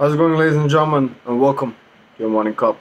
How's it going, ladies and gentlemen, and welcome to your morning cup.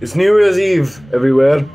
It's New Year's Eve everywhere,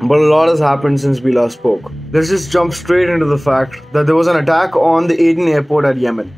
but a lot has happened since we last spoke. Let's just jump straight into the fact that there was an attack on the Aden airport at Yemen,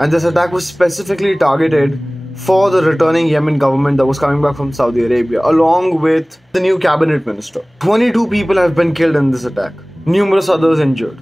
and this attack was specifically targeted for the returning Yemen government that was coming back from Saudi Arabia, along with the new cabinet minister. 22 people have been killed in this attack, numerous others injured.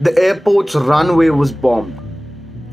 The airport's runway was bombed,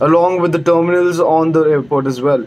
along with the terminals on the airport as well.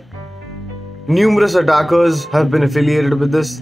Numerous attackers have been affiliated with this,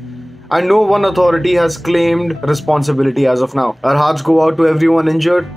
and no one authority has claimed responsibility as of now. Our hearts go out to everyone injured,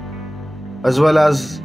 as well as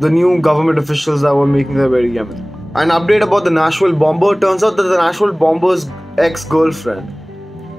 the new government officials that were making their way to Yemen. An update about the Nashville bomber turns out that the Nashville bomber's ex girlfriend,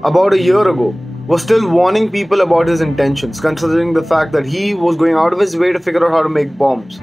about a year ago, was still warning people about his intentions, considering the fact that he was going out of his way to figure out how to make bombs.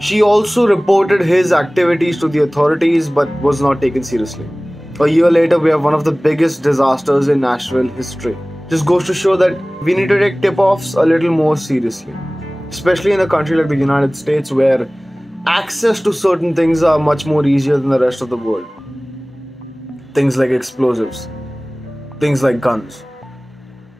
She also reported his activities to the authorities but was not taken seriously. A year later, we have one of the biggest disasters in Nashville history. Just goes to show that we need to take tip offs a little more seriously, especially in a country like the United States where access to certain things are much more easier than the rest of the world. Things like explosives, things like guns.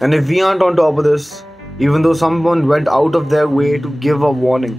And if we aren't on top of this, even though someone went out of their way to give a warning,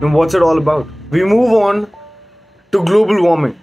then what's it all about? We move on to global warming.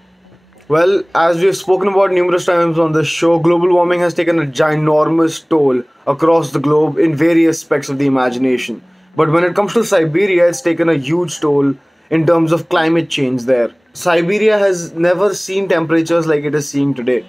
Well, as we have spoken about numerous times on this show, global warming has taken a ginormous toll across the globe in various aspects of the imagination. But when it comes to Siberia, it's taken a huge toll in terms of climate change there. Siberia has never seen temperatures like it is seeing today.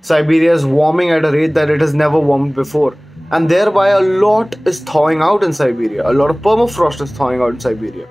Siberia is warming at a rate that it has never warmed before. And thereby, a lot is thawing out in Siberia. A lot of permafrost is thawing out in Siberia.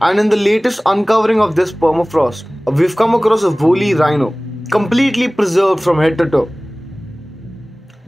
And in the latest uncovering of this permafrost, we've come across a woolly rhino, completely preserved from head to toe.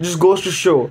Just goes to show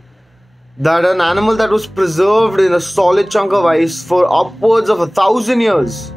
that an animal that was preserved in a solid chunk of ice for upwards of a thousand years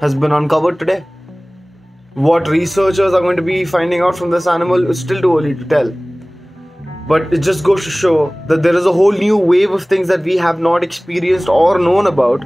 has been uncovered today. What researchers are going to be finding out from this animal is still too early to tell. But it just goes to show that there is a whole new wave of things that we have not experienced or known about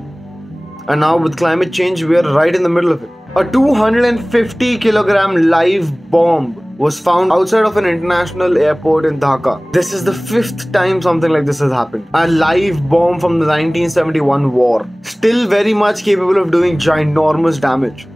and now with climate change we are right in the middle of it a 250 kilogram live bomb was found outside of an international airport in dhaka. This is the fifth time something like this has happened. A live bomb from the 1971 war still very much capable of doing ginormous damage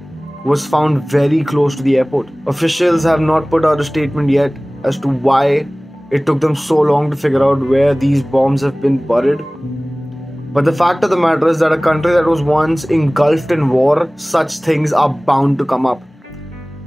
was found very close to the airport. Officials have not put out a statement yet as to why it took them so long to figure out where these bombs have been buried. But the fact of the matter is that a country that was once engulfed in war, such things are bound to come up.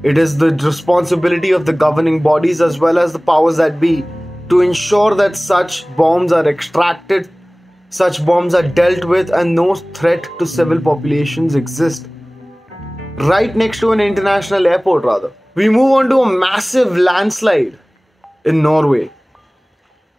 It is the responsibility of the governing bodies as well as the powers that be to ensure that such bombs are extracted, such bombs are dealt with, and no threat to civil populations exist. Right next to an international airport, rather. We move on to a massive landslide in Norway.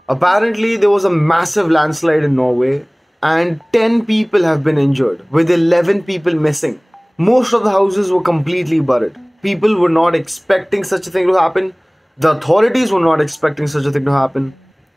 Apparently, there was a massive landslide in Norway and 10 people have been injured, with 11 people missing. Most of the houses were completely buried. People were not expecting such a thing to happen. The authorities were not expecting such a thing to happen.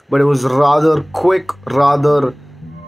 But it was rather quick, rather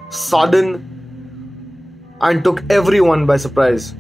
sudden, and took everyone by surprise.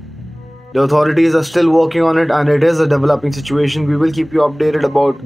The authorities are still working on it, and it is a developing situation. We will keep you updated about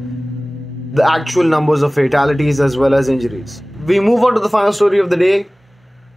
the actual numbers of fatalities as well as injuries. We move on to the final story of the day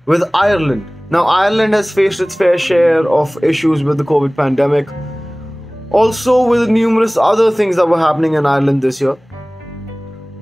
with Ireland. Now, Ireland has faced its fair share of issues with the COVID pandemic, also with numerous other things that were happening in Ireland this year.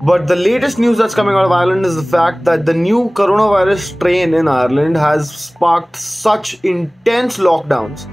But the latest news that's coming out of Ireland is the fact that the new coronavirus strain in Ireland has sparked such intense lockdowns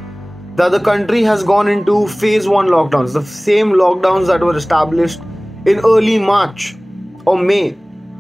that the country has gone into phase 1 lockdowns, the same lockdowns that were established in early March or May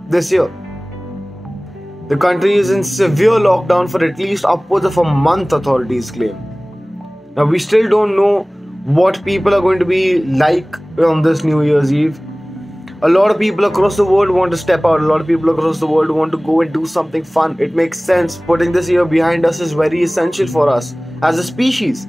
this year. The country is in severe lockdown for at least upwards of a month, authorities claim. Now, we still don't know what people are going to be like on this New Year's Eve. A lot of people across the world want to step out, a lot of people across the world want to go and do something fun. It makes sense. Putting this year behind us is very essential for us as a species.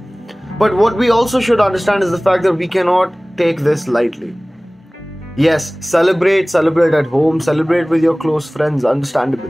But what we also should understand is the fact that we cannot take this lightly. Yes, celebrate, celebrate at home, celebrate with your close friends, understandable.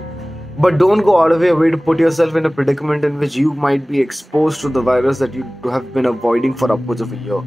But don't go out of your way to put yourself in a predicament in which you might be exposed to the virus that you have been avoiding for upwards of a year.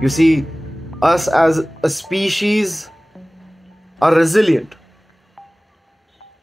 You see, us as a species are resilient,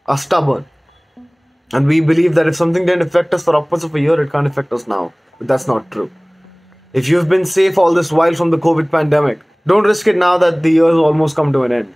are stubborn, and we believe that if something didn't affect us for upwards of a year, it can't affect us now. But that's not true. If you've been safe all this while from the COVID pandemic, don't risk it now that the year has almost come to an end.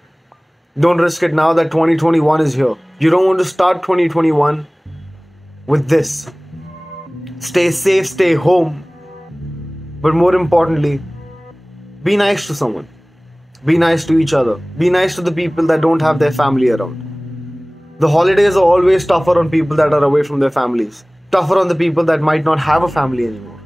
Don't risk it now that 2021 is here. You don't want to start 2021 with this. Stay safe, stay home. But more importantly, be nice to someone. Be nice to each other. Be nice to the people that don't have their family around. The holidays are always tougher on people that are away from their families, tougher on the people that might not have a family anymore.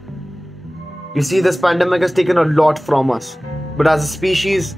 You see, this pandemic has taken a lot from us, but as a species,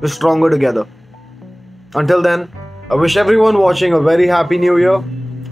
we're stronger together. Until then, I wish everyone watching a very happy new year.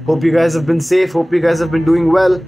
Hope you guys have been safe, hope you guys have been doing well.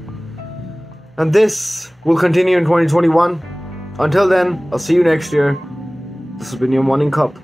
And this will continue in 2021. Until then, I'll see you next year. This has been your morning cup.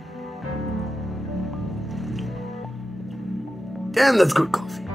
Damn, that's good coffee.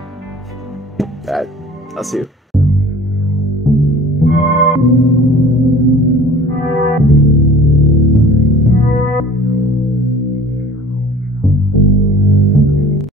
Alright, I'll see you.